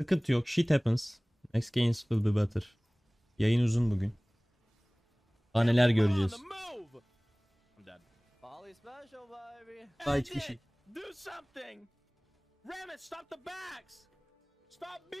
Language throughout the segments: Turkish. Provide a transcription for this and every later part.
Sıkıntı yok. Shit happens. Next games will be better. Yayın uzun bugün. Daha neler göreceğiz. Daha hiçbir şey. Do something. Ram it. Stop the backs. Stop B.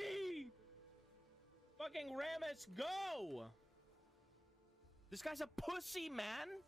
Fucking ram it. Go. This guy's a pussy, man.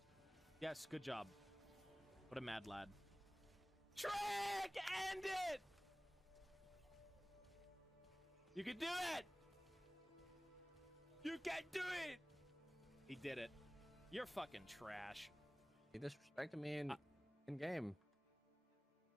Yes, good job. What a mad lad. Trick! End it! You can do it! You can do it! He did it. You're fucking trash. He disrespected me in Uh, in game.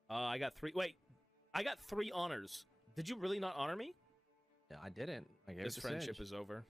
Uh, I got three. Wait, I got three honors. Did you really not honor me? Yeah, I didn't. I gave This it friendship Singe. is over.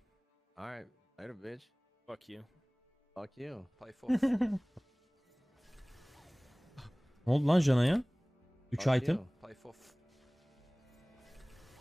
All right, later, bitch. Fuck you. Fuck you. Play fourth. Ne oldu lan Jana'ya? 3 Fuck item. you. Play fourth.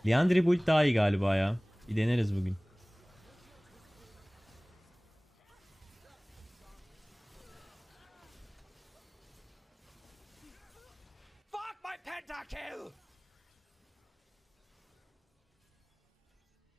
Leandri build daha iyi galiba ya. Bir deneriz bugün. Fuck my pentakill!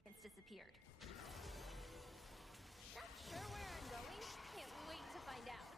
It's disappeared. Not sure where I'm going. Can't wait to find out.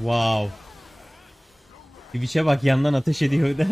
Wow. Twitch'e bak yandan ateş ediyor.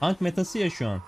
Tank metası ya şu an.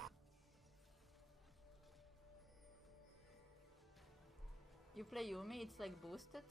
You play Yumi, it's like boosted.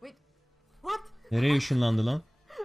Wait, what? Nereye ışınlandı lan?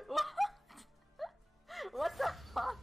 What the fuck?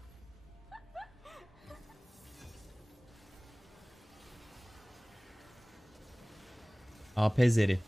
AP zeri.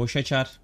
Boş açar.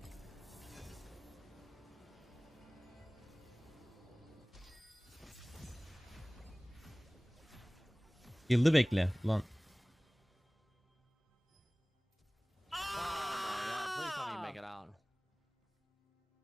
Yıldı bekle. Ulan Oh my god! Please tell me you make it out.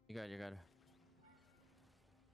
You good? You're good.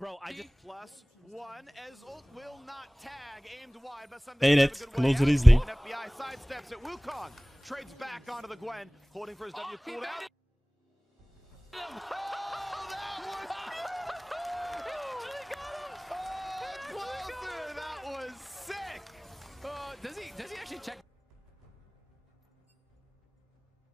Bro, I just plus one as ult will not tag aimed wide, but something Beynet, that's a good way closer out. izleyin. Does he? Does he actually check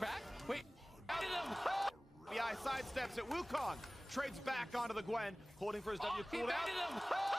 back? Wait. FBI sidesteps it. Wukong trades back onto the Gwen, holding for his W he cooldown. him. Oh.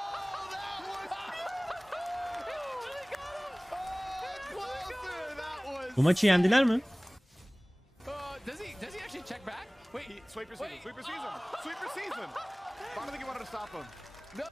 That was bu maçı yendiler mi? Sweeper sees him. Wait. Sweeper sees him. Sweeper sees him. I don't think he wanted to stop him. No.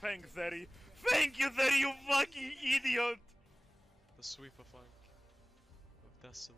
Thanks, Eddie. Thank you, Eddie, you fucking idiot. the sweeper flank of Destiny.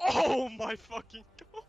Oh my fucking god!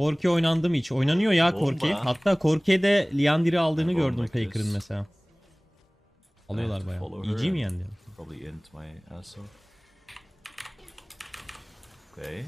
Korki oynandı mı hiç? Oynanıyor ya Korki. Hatta Korki'de Liandry'i aldığını gördüm Faker'ın mesela. Alıyorlar bayağı. EG mi yendi? Probably into my asshole. Okay.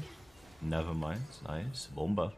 Never mind. Nice. Bomba.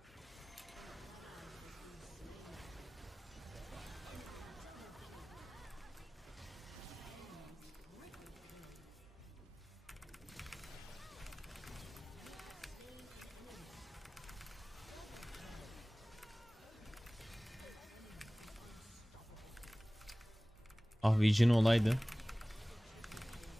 Ah Vision olaydı.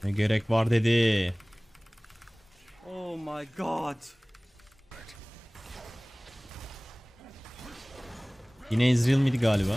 Ne gerek var dedi. Oh my god. Yine Ezreal miydi galiba?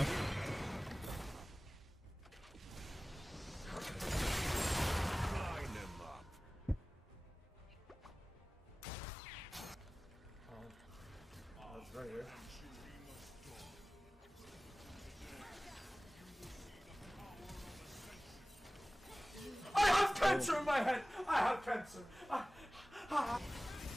I had, I had cancer.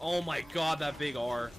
Oh my god, that big R.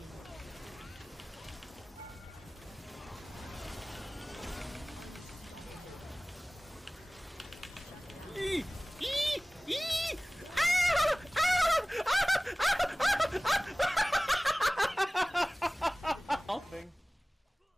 Nothing.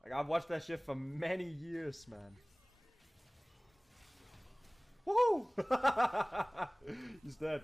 Like I've watched that shit for many years, man. Woohoo! He's dead.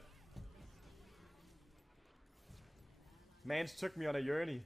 Mans took me on a journey.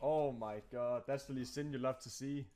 Oh my god, that's the Lee Sin you love to see.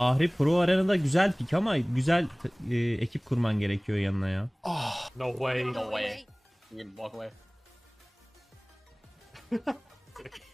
Ahri Pro Arena'da güzel pik ama güzel e, ekip kurman gerekiyor yanına ya. No way. No way. You can walk away.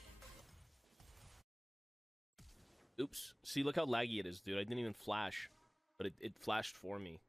Oops. See, look how laggy it is, dude. I didn't even flash, but it, it flashed for me.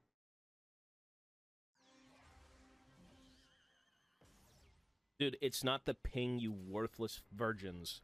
Dude, it's not the ping, you worthless virgins.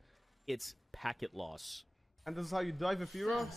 It's packet loss. And this is how you dive a Fira?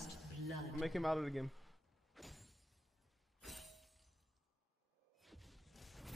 Make him out of the game.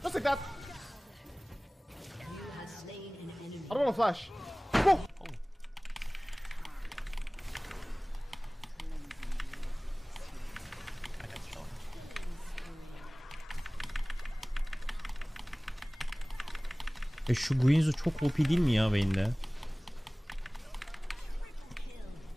Just like that! I don't want to flash. E şu Guinzo çok OP değil mi ya Vayne'de?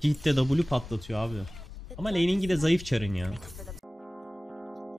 Hit de W patlatıyor abi. Ama laning'i de zayıf çarın ya.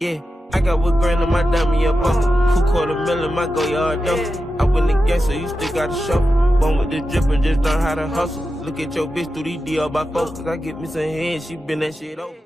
Yeah, I got what grand in my dummy up off. Who quarter million my go yard though. I win the so you still got to show. One with the drip and just learn how to hustle. Look at your bitch through these DR by. Cause I get me some head, she been that shit over.